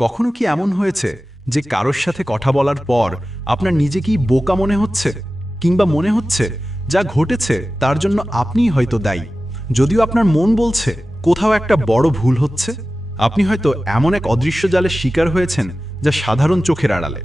কখনো কি এমন হয়েছে যে কারোর সাথে কথা বলার পর আপনার নিজেকেই বোকা মনে হচ্ছে কিংবা মনে হচ্ছে যা ঘটেছে তার জন্য আপনিই হয়তো দায়ী? যদিও আপনার মন বলছে, কোথাও একটা বড় ভুল হচ্ছে? আপনি হয়তো এমন এক অদৃশ্য জালের শিকার হয়েছেন যা সাধারণ চোখের আড়ালে।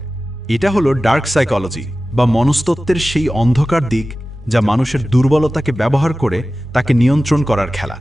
এটা হলো ডার্ক সাইকোলজি বা মনস্তত্ত্বের সেই অন্ধকার দিক যা মানুষের দুর্বলতাকে ব্যবহার করে তাকে নিয়ন্ত্রণ করার খেলা।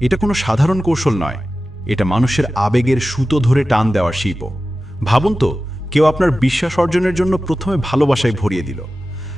এটা কোনো সাধারণ কৌশল নয়। এটা মানুষের আবেগের সুতো ধরে টান দেওয়ার শিল্প। ভাবুন তো, কেউ আপনার বিশ্বাস অর্জনের জন্য প্রথমে ভালোবাসায় ভরিয়ে দিল।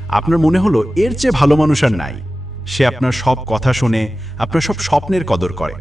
আপনার মনে হলো, এর চেয়ে ভালো মানুষ আর নাই। সে আপনার সব কথা শুনে, আপনার সব স্বপ্নের কদর করে।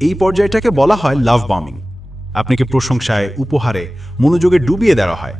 এই পর্যায়টাকে বলা হয় লাভ বামিং আপনাকে প্রশংসায়, উপহারে, মনোযোগে ডুবিয়ে দেওয়া হয়।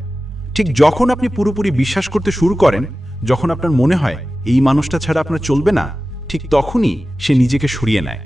ঠিক যখন আপনি পুরোপুরি বিশ্বাস করতে শুরু করেন, যখন আপনার মনে হয়, এই মানুষটা ছাড়া আপনার চলবে না, ঠিক তখনই সে নিজেকে সরিয়ে নেয়।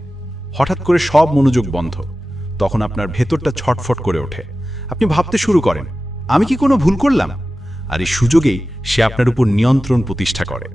হঠাৎ করে সব মনোযোগ বন্ধ। তখন আপনার ভেতরটা ছটফট করে ওঠে। আপনি ভাবতে শুরু করেন, আমি কি কোনো ভুল করলাম? আর এই সুযোগেই সে আপনার উপর নিয়ন্ত্রণ প্রতিষ্ঠা করে।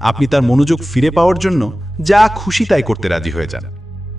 আপনি তার মনোযোগ ফিরে পাওয়ার জন্য যা খুশি তাই করতে রাজি হয়ে যান।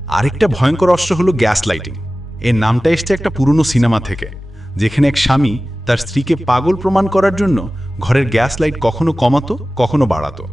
আরেকটা ভয়ঙ্কর অস্ত্র হলো গ্যাস লাইটিং এর নামটা এসছে একটা পুরনো সিনেমা থেকে, যেখানে এক স্বামী তার স্ত্রীকে পাগল প্রমাণ করার জন্য ঘরের গ্যাস লাইট কখনো কমাতো, কখনো বাড়াতো।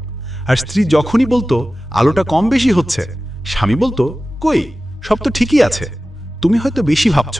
আর স্ত্রী যখনই বলতো, আলোটা কম বেশি হচ্ছে স্বামী বলতো, কই, সব তো ঠিকই আছে। তুমি হয়তো বেশি ভাবছ,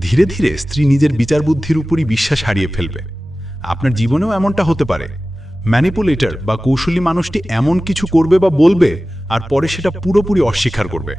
ধীরে ধীরে স্ত্রী নিজের বিচার বুদ্ধির উপরই বিশ্বাস হারিয়ে ফেলবে। আপনার জীবনেও এমনটা হতে পারে। ম্যানিপুলেটর বা কৌশলী মানুষটি এমন কিছু করবে বা বলবে, আর পরে সেটা পুরোপুরি অস্বীকার করবে।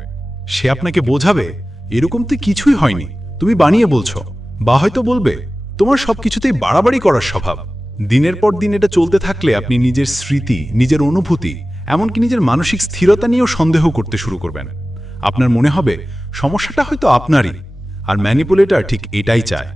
সে আপনাকে বোঝাবে এরকম তো কিছুই হয়নি, তুমি বানিয়ে বলছো। বা হয়তো বলবে, তোমার সব কিছুতেই বাড়াবাড়ি করার স্বভাব। দিনের পর দিন এটা চলতে থাকলে আপনি নিজের স্মৃতি, নিজের অনুভূতি, এমনকি নিজের মানসিক স্থিরতা নিয়েও সন্দেহ করতে শুরু করবেন। আপনার মনে হবে সমস্যাটা হয়তো আপনারই। আর ম্যানিপুলেটর ঠিক এটাই চায়।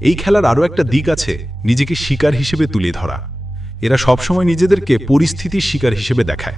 এই খেলার আরও একটা দিক আছে, নিজেকে শিকার হিসেবে তুলে ধরা। এরা সবসময় নিজেদেরকে পরিস্থিতির শিকার হিসেবে দেখায়।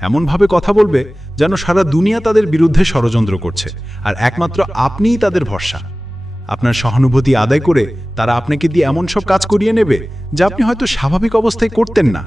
এমনভাবে কথা বলবে যেন সারা দুনিয়া তাদের বিরুদ্ধে ষড়যন্ত্র করছে, আর একমাত্র আপনিই তাদের ভরসা। আপনার সহানুভূতি আদায় করে তারা আপনাকে দিয়ে এমন সব কাজ করিয়ে নেবে যা আপনি হয়তো স্বাভাবিক অবস্থায় করতেন না।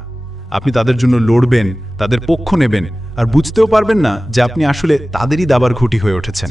আপনি তাদের জন্য লড়বেন, তাদের পক্ষ নেবেন, আর বুঝতেও পারবেন না যে আপনি আসলে তাদেরই দাবার ঘুটি হয়ে উঠেছেন।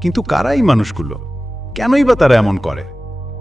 কিন্তু কারাই মানুষগুলো? কেনই বা তারা এমন করে?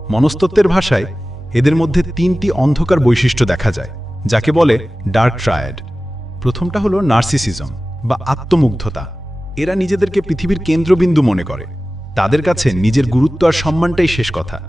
মনস্তত্ত্বের ভাষায় এদের মধ্যে তিনটি অন্ধকার বৈশিষ্ট্য দেখা যায়, যাকে বলে ডার্ক ট্রায়েড। প্রথমটা হলো নার্সিসিজম বা আত্মমুগ্ধতা। এরা নিজেদেরকে পৃথিবীর কেন্দ্রবিন্দু মনে করে। তাদের কাছে নিজের গুরুত্ব আর সম্মানটাই শেষ কথা।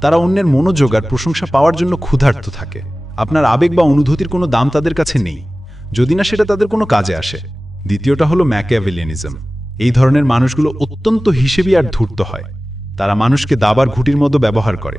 তারা অন্যের মনোযোগ আর প্রশংসা পাওয়ার জন্য ক্ষুধার্ত থাকে। আপনার আবেগ বা অনুভূতির কোনো দাম তাদের কাছে নেই। যদি না সেটা তাদের কোনো কাজে আসে। দ্বিতীয়টা হলো ম্যাকিয়াভেলিয়ানিজম। এই ধরনের মানুষগুলো অত্যন্ত হিসেবি আর ধূর্ত হয়। তারা মানুষকে দাবার ঘুটির মতো ব্যবহার করে।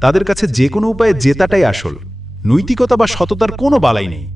তাদের কাছে যে কোনো উপায়ে জেতাটাই আসল। নৈতিকতা বা সততার কোনো বালাই নেই।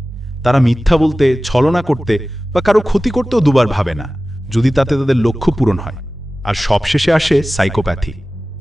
তারা মিথ্যা বলতে, ছলনা করতে বা কারও ক্ষতি করতেও দুবার ভাবে না, যদি তাতে তাদের লক্ষ্য পূরণ হয়। আর সবশেষে আসে সাইকোপ্যাথি।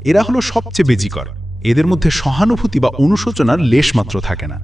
এরা হলো সবচেয়ে বেজিকর। এদের মধ্যে সহানুভূতি বা অনুশোচনার লেশমাত্র থাকে না।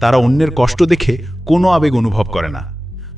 তারা অন্যের কষ্ট দেখে কোনো আবেগ অনুভব করে না।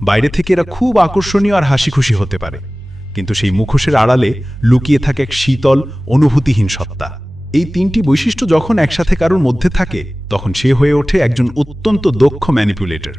বাইরে থেকে এরা খুব আকর্ষণীয় আর হাসি খুশি হতে পারে। কিন্তু সেই মুখোশের আড়ালে লুকিয়ে থাকে এক শীতল, অনুভূতিহীন সত্তা। এই তিনটি বৈশিষ্ট্য যখন একসাথে কারোর মধ্যে থাকে, তখন সে হয়ে ওঠে একজন অত্যন্ত দক্ষ ম্যানিপুলেটর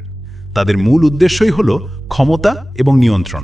তাদের মূল উদ্দেশ্যই হল ক্ষমতা এবং নিয়ন্ত্রণ।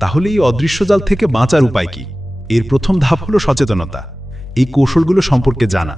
তাহলে এই অদৃশ্য জাল থেকে বাঁচার উপায় কি? এর প্রথম ধাপ হলো সচেতনতা। এই কৌশলগুলো সম্পর্কে জানা।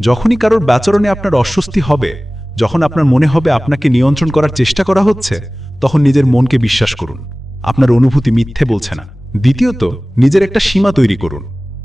যখনই কারোর ব্যাচরণে আপনার অস্বস্তি হবে, যখন আপনার মনে হবে আপনাকে নিয়ন্ত্রণ করার চেষ্টা করা হচ্ছে, তখন নিজের মনকে বিশ্বাস করুন। আপনার অনুভূতি মিথ্যে বলছে না। দ্বিতীয়ত, নিজের একটা সীমা তৈরি করুন।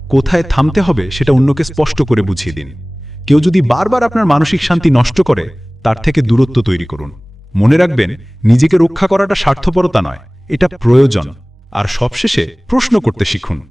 কোথায় থামতে হবে সেটা অন্যকে স্পষ্ট করে বুঝিয়ে দিন। কেউ যদি বারবার আপনার মানসিক শান্তি নষ্ট করে, তার থেকে দূরত্ব তৈরি করুন। মনে রাখবেন, নিজেকে রক্ষা করাটা স্বার্থপরতা নয়, এটা প্রয়োজন। আর সবশেষে প্রশ্ন করতে শিখুন।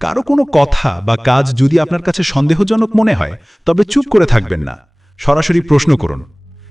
কারও কোনো কথা বা কাজ যদি আপনার কাছে সন্দেহজনক মনে হয়, তবে চুপ করে থাকবেন না। সরাসরি প্রশ্ন করুন।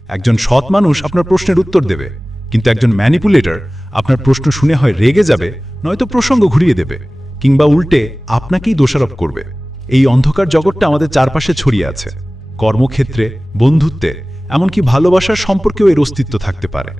একজন সৎ মানুষ আপনার প্রশ্নের উত্তর দেবে, কিন্তু একজন ম্যানিপুলেটর আপনার প্রশ্ন শুনে হয় রেগে যাবে, নয়তো প্রসঙ্গ ঘুরিয়ে দেবে, কিংবা উল্টে আপনাকেই দোষারোপ করবে। এই অন্ধকার জগৎটা আমাদের চারপাশে ছড়িয়ে আছে, কর্মক্ষেত্রে, বন্ধুত্বে, এমনকি ভালোবাসার সম্পর্কেও এর অস্তিত্ব থাকতে পারে।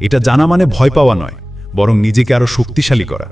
এটা জানা মানে ভয় পাওয়া নয়, বরং নিজেকে আরও শক্তিশালী করা।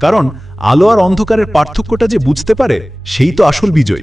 কারণ আলো আর অন্ধকারের পার্থক্যটা যে বুঝতে পারে, সেই তো আসল বিজয়ী।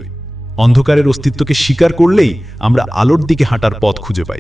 অন্ধকারের অস্তিত্বকে স্বীকার করলেই আমরা আলোর দিকে হাঁটার পথ খুঁজে পাই।